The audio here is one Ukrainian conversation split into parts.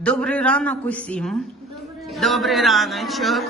Добрий ранок усім. Добрий раночок.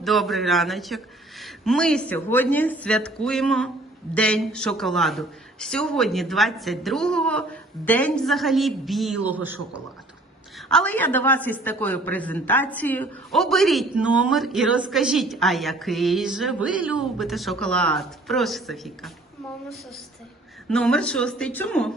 Добрий раночок. Ми сьогодні святкуємо День шоколаду. Сьогодні 22-го день взагалі білого шоколаду. Але я до вас із такою презентацією. Оберіть номер і розкажіть, а який же ви любите шоколад? Прошу, Софіка. Мама сости. Номер шостий. Чому?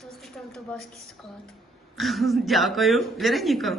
Тут там табаський склад. Дякую. Вероніка.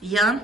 Я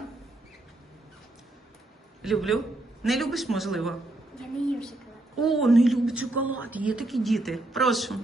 люблю. Не любиш, можливо? Я не їм шоколад. О, не любить шоколад. Є такі діти. Прошу.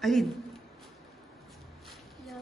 Алін, Я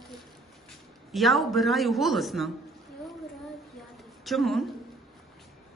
я обираю голосно. Я обираю п'ятий. Чому?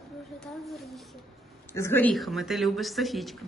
Тому що там горіхи. З горіхами ти любиш Софічка.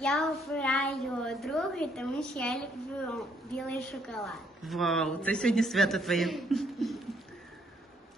Я обираю другий, тому що я люблю білий шоколад. Вау, це сьогодні свято твоє.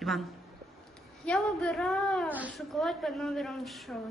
Іван, Я вибираю шоколад під номером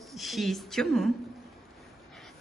6. шість. Чому?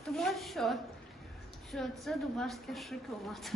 Тому що, що це дубарський шоколад.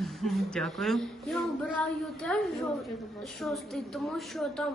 Дякую. Я обираю теж жов- шостий, тому що там,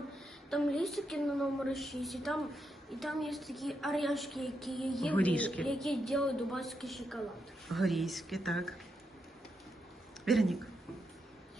там лісики на номер 6, і там, і там є такі орешки, які є, Горішки. які роблять дубайський шоколад. Горійське, так. Веронік.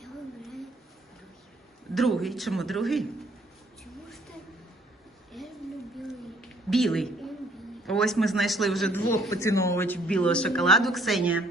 Я вибираю. Другий. Чому другий? Чому ж ти? Я люблю білий. Білий. Він білий. Ось ми знайшли вже двох поціновувачів білого шоколаду. Ксенія.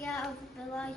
Я обираю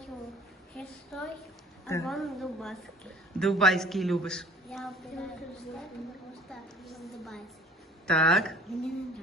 шестой, а Так. вон дубарський. Дубайський любиш. Я обираю шестой, потому что он дубайский. Так. Мне не нравится.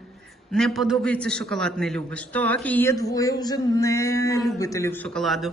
Не подобається шоколад, не любиш. Так, і є двоє вже не любителів шоколаду.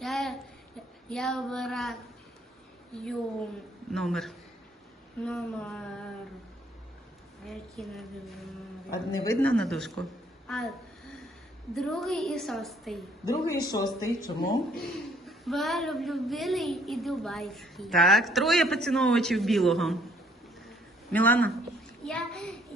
Я, я обираю Номер. номер... Який А не видно на дошку? А другий і шостий. Другий і шостий. Чому? Бо я люблю білий і дубайський. Так, троє поціновувачів білого. Мілана? Я,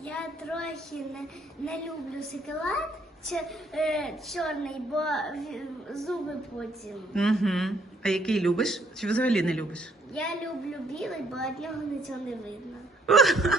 я трохи не, не люблю шоколад чи, е, чорний, бо зуби потім. Угу. А який любиш? Чи взагалі не любиш? Я люблю білий, бо від нього нічого не видно.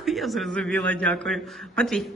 Я зрозуміла, дякую. Матвій.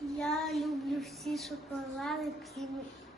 Я люблю всі шоколади, крім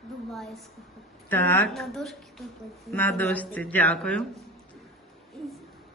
дубайського. Так. На дошці тут. На дошці, дякую.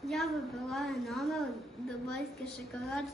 Я вибираю номер дубайський шоколад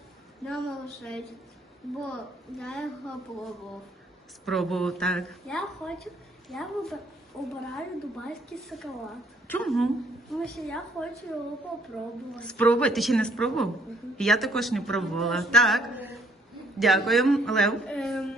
номер 6, бо я його пробував. Спробував так. Я хочу, я обираю дубайський шоколад. Чому? Тому що я хочу його попробувати. Спробуй, ти ще не спробував? Я також не пробувала. Так. Дякую, Лев. Ем,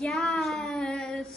я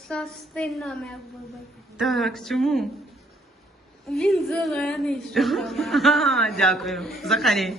шостий номер вибрав. Так, чому? Він зелений шоколад. Дякую. Захарій.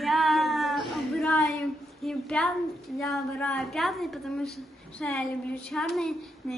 Я обираю і п'ятий, я обираю п'ятий, тому що, що я люблю чорний, і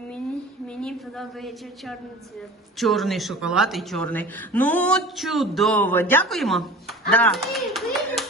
мені, мені подобається чорний цвіт. Чорний шоколад і чорний. Ну, чудово. Дякуємо. Да.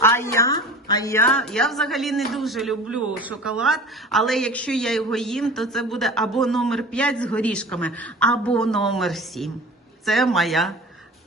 А я, а я, я взагалі не дуже люблю шоколад, але якщо я його їм, то це буде або номер 5 з горішками, або номер 7. Це моя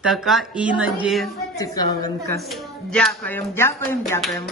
така іноді цікавинка. Дякуємо, дякуємо, дякуємо.